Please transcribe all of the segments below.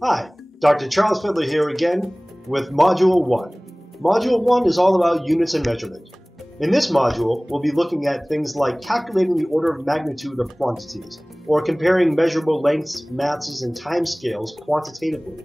Hi, Dr. Charles Fidler here again with Module 1. Module 1 is all about units and measurement. In this module, we'll be looking at things like calculating the order of magnitude of quantities, or comparing measurable lengths, masses, and timescales quantitatively.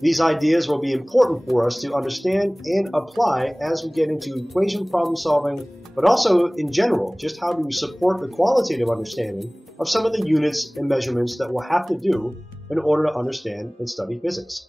These ideas will be important for us to understand and apply as we get into equation problem solving, but also in general, just how to support the qualitative understanding of some of the units and measurements that we'll have to do in order to understand and study physics.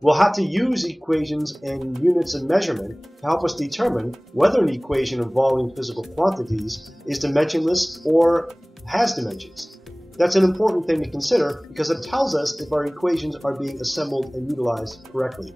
We'll have to use equations and units and measurement to help us determine whether an equation involving physical quantities is dimensionless or has dimensions. That's an important thing to consider because it tells us if our equations are being assembled and utilized correctly.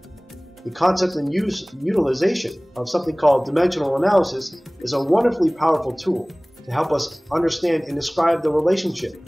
The concept and use, utilization of something called dimensional analysis is a wonderfully powerful tool to help us understand and describe the relationship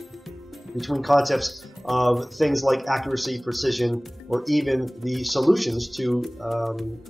between concepts of things like accuracy, precision, or even the solutions to um,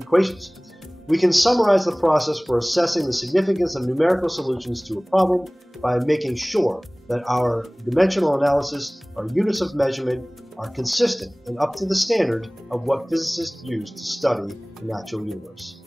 equations. We can summarize the process for assessing the significance of numerical solutions to a problem by making sure that our dimensional analysis, our units of measurement, are consistent and up to the standard of what physicists use to study the natural universe.